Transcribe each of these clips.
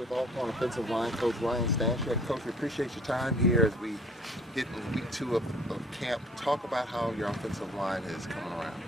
with Alcorn offensive line coach Ryan Stanchek. Coach, we appreciate your time here as we get in week two of, of camp. Talk about how your offensive line is coming around.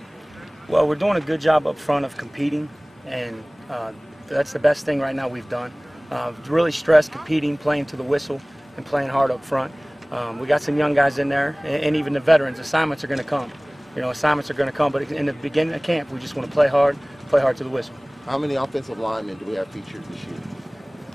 Well, we're doing a good job up front of competing, and uh, that's the best thing right now we've done. Uh, really stress competing, playing to the whistle, and playing hard up front. Um, we got some young guys in there, and, and even the veterans. Assignments are going to come. You know, assignments are going to come, but in the beginning of camp, we just want to play hard, play hard to the whistle. How many offensive linemen do we have featured this year?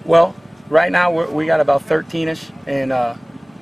Well, right now we're, we got about 13ish, and uh,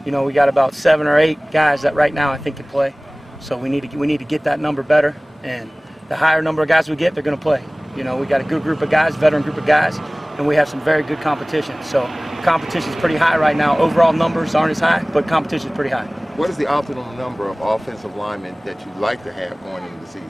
you know we got about seven or eight guys that right now I think can play. So we need to we need to get that number better, and the higher number of guys we get, they're going to play. You know, we got a good group of guys, veteran group of guys, and we have some very good competition. So competition is pretty high right now. Overall numbers aren't as high, but competition is pretty high. What is the optimal number of offensive linemen that you'd like to have going into the season?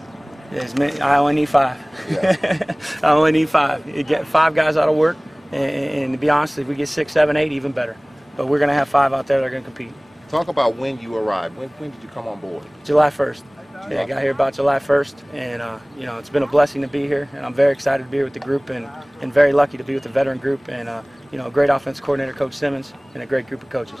I only need five. Yeah. I only need five. You get five guys out of work, and, and to be honest, if we get six, seven, eight, even better. But we're going to have five out there that are going to compete. Talk about when you arrived. When, when did you come on board? July 1st. Yeah, I got here about July 1st, and uh, you know it's been a blessing to be here, and I'm very excited to be here with the group, and, and very lucky to be with the veteran group, and uh, you know a great offense coordinator, Coach Simmons, and a great group of coaches.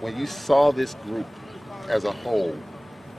When you saw this group as a whole,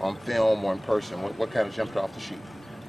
on film or in person, what, what kind of jumped off the sheet?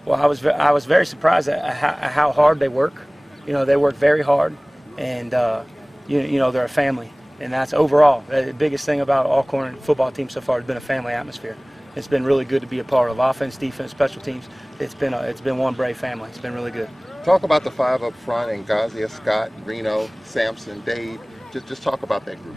Well, I was I was very surprised at how, at how hard they work. You know, they work very hard, and uh, you, you know they're a family, and that's overall the biggest thing about Alcorn football team so far has been a family atmosphere. It's been really good to be a part of offense, defense, special teams. It's been a, it's been one brave family. It's been really good. Talk about the five up front and Gazia, Scott, Reno, Sampson, Dave. Just just talk about that group.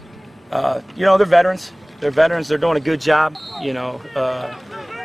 Uh, you know, they're veterans. They're veterans. They're doing a good job. You know, uh,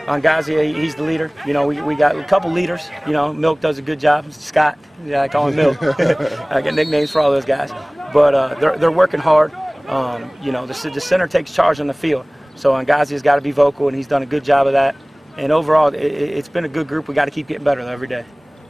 Angazia, he's the leader. You know, we, we got a couple leaders. You know, Milk does a good job. Scott, yeah, I call him Milk. I get nicknames for all those guys. But uh, they're, they're working hard. Um, you know, the, the center takes charge on the field. So Angazia's got to be vocal, and he's done a good job of that. And overall, it, it's been a good group. We got to keep getting better every day.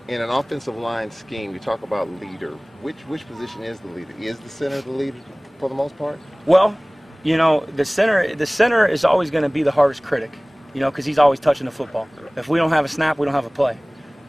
In an offensive line scheme, you talk about leader. Which which position is the leader? Is the center the leader for the most part? Well, you know, the center the center is always going to be the hardest critic, you know, because he's always touching the football. If we don't have a snap, we don't have a play.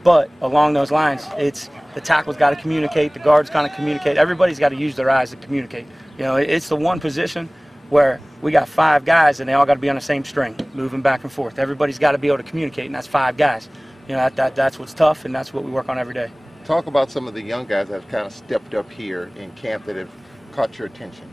But along those lines, it's the tackle's got to communicate, the guards got to communicate. Everybody's got to use their eyes to communicate. You know, it's the one position where we got five guys and they all got to be on the same string, moving back and forth. Everybody's got to be able to communicate, and that's five guys. You know, that, that, that's what's tough, and that's what we work on every day. Talk about some of the young guys that have kind of stepped up here in camp that have caught your attention.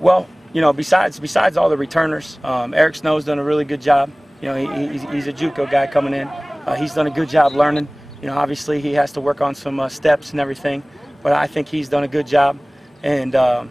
Well, you know, besides besides all the returners, um, Eric Snow's done a really good job. You know, he, he's, he's a JUCO guy coming in. Uh, he's done a good job learning. You know, obviously he has to work on some uh, steps and everything, but I think he's done a good job. And um,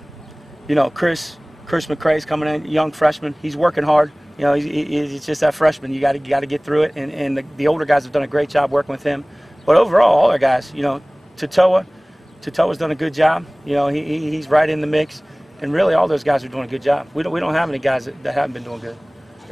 you know, Chris Chris McCrae's coming in, young freshman. He's working hard. You know, he's, he's just that freshman. You got to got to get through it. And, and the, the older guys have done a great job working with him. But overall, all our guys, you know, Tatoa, Tatoa's done a good job. You know, he- he's right in the mix. And really, all those guys are doing a good job. We don't, we don't have any guys that, that haven't been doing good.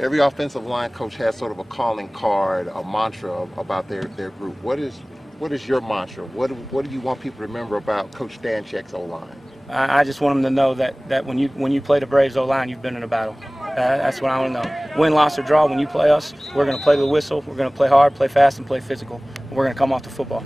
Every offensive line coach has sort of a calling card, a mantra about their, their group. What is what is your mantra? What do, what do you want people to remember about Coach Stanchek's O line? I, I just want them to know that, that when you when you play the Braves O line, you've been in a battle. Uh, that's what I want to know. Win, loss, or draw. When you play us, we're going to play the whistle. We're going to play hard, play fast, and play physical. We're going to come off the football.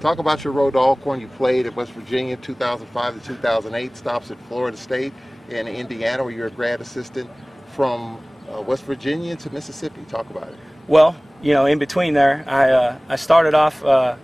Talk about your road to Alcorn. You played at West Virginia 2005 to 2008, stops at Florida State and Indiana where you're a grad assistant from uh, West Virginia to Mississippi. Talk about it. Well, you know, in between there, I uh, I started off. Uh,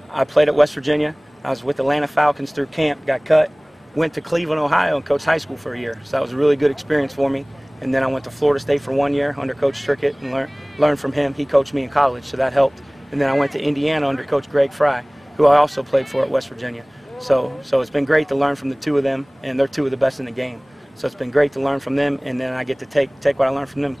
I played at West Virginia. I was with the Atlanta Falcons through camp. Got cut. Went to Cleveland, Ohio, and coached high school for a year. So that was a really good experience for me. And then I went to Florida State for one year under Coach Trickett and learned learned from him. He coached me in college, so that helped. And then I went to Indiana under Coach Greg Frey, who I also played for at West Virginia. So so it's been great to learn from the two of them, and they're two of the best in the game. So it's been great to learn from them, and then I get to take take what I learned from them, and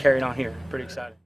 carry it on here. Pretty excited.